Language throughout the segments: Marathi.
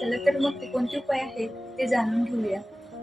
चला तर मग ते कोणते उपाय आहेत ते जाणून घेऊया.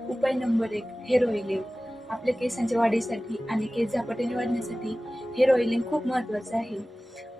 उपाय नंबर एक हेअर ऑइलिंग आपल्या केसांच्या वाढीसाठी आणि केस झपाट्याने वाढण्यासाठी हेअर ऑइलिंग खूप महत्त्वाचं आहे.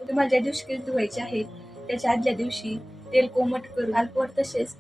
तुम्हाला ज्या दिवशी केस धुवायचे आहेत त्याच्या आदल्या दिवशी तेल कोमट करून अल्पवर तसेच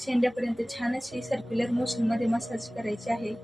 शेंड्यापर्यंत छान अशी सर्क्युलर मोशनमध्ये मसाज करायची आहे.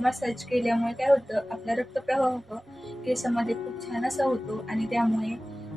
मसाज केल्यामुळे काय होतं आपला रक्तप्रवाह केसामध्ये खूप छान असा होतो आणि त्यामुळे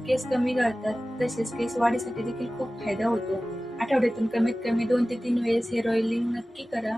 केस कमी गळतात तसेच केस वाढीसाठी देखील खूप फायदा होतो. आठवड्यातून कमीत कमी दोन ते तीन वेळेस हेअर ऑइलिंग नक्की करा.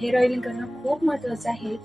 हेअर ऑइलिंग करणं खूप महत्त्वाचं आहे.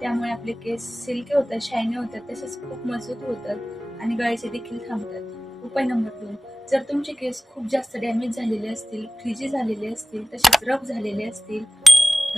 त्यामुळे आपले केस सिल्की होतात शायनी होतात तसेच खूप मजबूत होतात आणि गळ्याचे देखील थांबतात. उपाय नंबर दोन जर तुमचे केस खूप जास्त डॅमेज झालेले असतील फ्रिजी झालेले असतील तसेच रफ झालेले असतील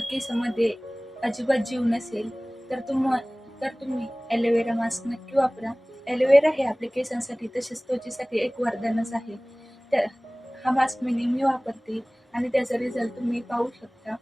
केसामध्ये अजिबात जीव नसेल तर तुम तर तुम्ही ॲलोवेरा मास्क नक्की वापरा. ॲलोवेरा हे आपल्या केसांसाठी तसेच त्वचेसाठी एक वरदानच आहे. त्या हा मास्क मी नेहमी वापरते आणि त्याचा रिझल्ट तुम्ही पाहू शकता.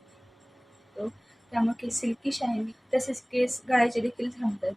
तो त्यामुळे केस सिल्की शायनी तसेच केस गळायचे देखील थांबतात.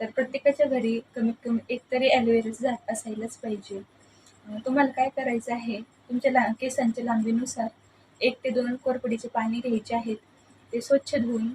तर प्रत्येकाच्या घरी कमीत कमी एक तरी ॲलोवेरा झाड असायलाच पाहिजे. तुम्हाला काय करायचं आहे? तुमच्या ला केसांच्या लांबीनुसार एक ते दोन कोरपडीचे पाणी घ्यायचे आहेत. ते स्वच्छ धुवून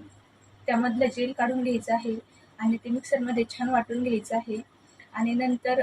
त्यामधलं जेल काढून घ्यायचं आहे आणि ते मिक्सरमध्ये छान वाटून घ्यायचं आहे. आणि नंतर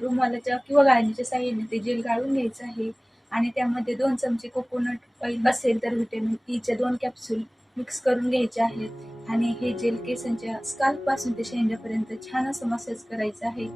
रुमालाच्या किंवा गाळणीच्या साह्याने ते जेल गाळून घ्यायचं आहे. आणि त्यामध्ये दोन चमचे कोकोनट ऑइल असेल तर व्हिटॅमिन ईचे e दोन कॅप्सूल मिक्स करून घ्यायचे आहेत. आणि हे जेल केसांच्या स्काल्पपासून ते शेंड्यापर्यंत छान असं मसाज करायचं आहे.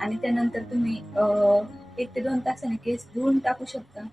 आणि त्यानंतर तुम्ही एक ते दोन तासाने केस धुवून टाकू शकता.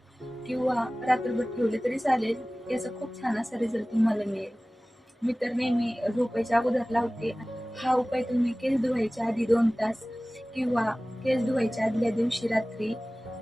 किंवा रात्रभर ठेवले तरी चालेल. याचा खूप छान असा रिझल्ट तुम्हाला मिळेल. मी तर नेहमी झोपायच्या अगोदर लावते हा उपाय तुम्ही केस धुवायच्या आधी दोन तास किंवा केस धुवायच्या आदल्या दिवशी रात्री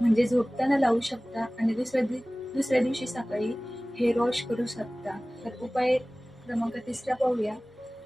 म्हणजे झोपताना लावू शकता आणि दुसऱ्या दि दुसऱ्या दिवशी सकाळी हेअर वॉश करू शकता. तर उपाय क्रमांक तिसरा पाहूया.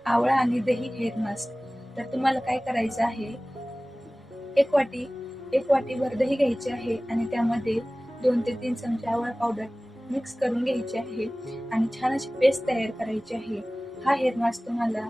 आवळा आणि दही हेअर मास्क. तर तुम्हाला काय करायचं आहे? एक वाटी एक वाटीभर दही घ्यायची आहे आणि त्यामध्ये दोन ते तीन चमचे आवळा पावडर मिक्स करून घ्यायची आहे आणि छान अशी पेस्ट तयार करायची आहे. हा हेअर मास्क तुम्हाला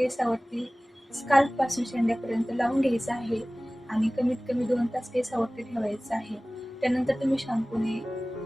केसावरती स्काल्पपासून शेंड्यापर्यंत लावून घ्यायचं आहे आणि कमीत कमी दोन तास केसावरती ठेवायचं आहे. त्यानंतर तुम्ही शॅम्पूने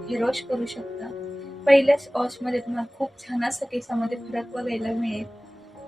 हेअर वॉश करू शकता. पहिल्याच वॉशमध्ये तुम्हाला खूप छान असा केसामध्ये फरक बघायला मिळेल.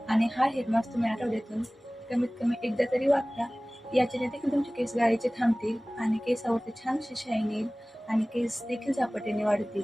आणि हा हेअर मास्क तुम्ही आठवड्यातून कमीत कमी एकदा तरी वापरा. याच्याने देखील तुमचे केस गाळायचे थांबतील आणि केसावरती छानशी शाईन येईल आणि केस देखील झपाट्याने वाढतील.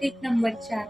टीप नंबर चार.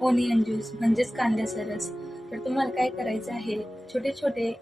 ओनियन ज्यूस म्हणजेच कांद्याचा रस तर तुम्हाला काय करायचं आहे? छोटे छोटे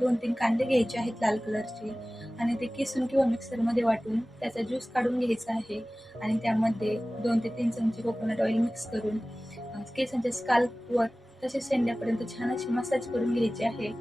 दोन तीन कांदे घ्यायचे आहेत लाल कलरचे आणि ते किसून किंवा मिक्सरमध्ये वाटून त्याचा ज्यूस काढून घ्यायचा आहे आणि त्यामध्ये दोन ते तीन चमचे कोकोनट ऑइल मिक्स करून केसांच्या स्काल्पवर तसेच शेंड्यापर्यंत छान अशी मसाज करून घ्यायची आहे.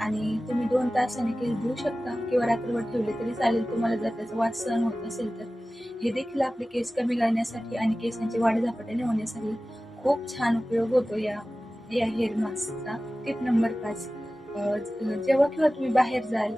आणि तुम्ही दोन तासाने केस धुवू शकता किंवा रात्रभर ठेवले तरी चालेल. तुम्हाला जर त्याचा वास सहन होत असेल तर. हे देखील आपले केस कमी करण्यासाठी आणि केसांची वाढ झपाट्याने होण्यासाठी खूप छान उपयोग होतो या या हेअर मास्कचा टिप नंबर पाच. जेव्हा किंवा तुम्ही बाहेर जाल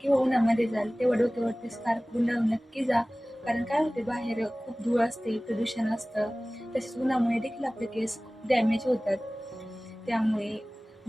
किंवा उन्हामध्ये जाल तेव्हा डोक्यावरती स्कार्फ गुंडाळून नक्की जा. कारण काय होते बाहेर खूप धूळ असते प्रदूषण असतं. तसेच उन्हामुळे देखील आपले केस डॅमेज होतात. त्यामुळे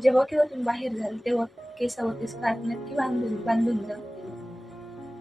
जेव्हा केव्हा तुम्ही बाहेर जाल तेव्हा केसावरती स्कार्फ नक्की बांधून बांधून जा.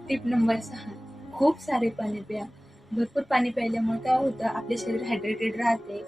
टिप नंबर सहा. खूप सारे पाणी प्या. भरपूर पाणी प्यायल्यामुळे काय होतं आपले शरीर हायड्रेटेड राहते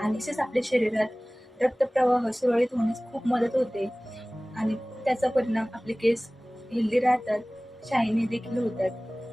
आणि तसेच आपल्या शरीरात रक्तप्रवाह सुरळीत होण्यास खूप मदत होते आणि त्याचा परिणाम आपले केस हेल्दी राहतात शायनी देखील होतात.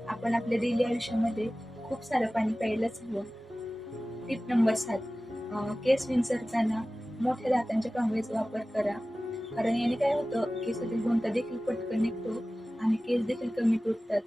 आपण आपल्या डेली आयुष्यामध्ये खूप सारं पाणी प्यायलाच हवं. टिप नंबर सात केस विंचरताना मोठ्या दातांच्या कंगव्याचा वापर करा. कारण याने काय होतं केसातील गुंता देखील पटकन निघतो आणि केस देखील कमी तुटतात.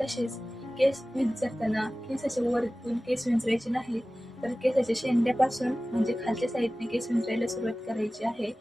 तसेच केस विंचरताना केसाच्या वरतून केस विंचरायचे नाही तर केसाच्या शेंड्यापासून म्हणजे खालच्या साईडने केस विंचरायला सुरुवात करायची आहे.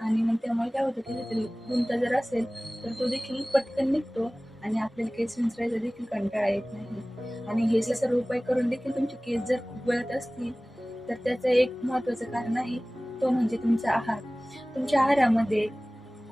आणि मग त्यामुळे काय होतं केसातील गुंता जर असेल तर तो देखील पटकन निघतो आणि आपल्याला केस विंचरायचा देखील कंटाळा येत नाही. आणि हे सर्व उपाय करून देखील तुमचे केस जर गळत असतील तर त्याचं एक महत्त्वाचं कारण आहे तो म्हणजे तुमचा आहार. तुमच्या आहारामध्ये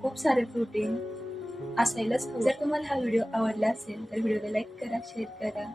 खूप सारे प्रोटीन असायलाच हवं. जर तुम्हाला हा व्हिडिओ आवडला असेल तर व्हिडिओला लाईक करा शेअर करा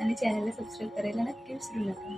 आणि चॅनलला सबस्क्राईब करायला नक्की विसरू नका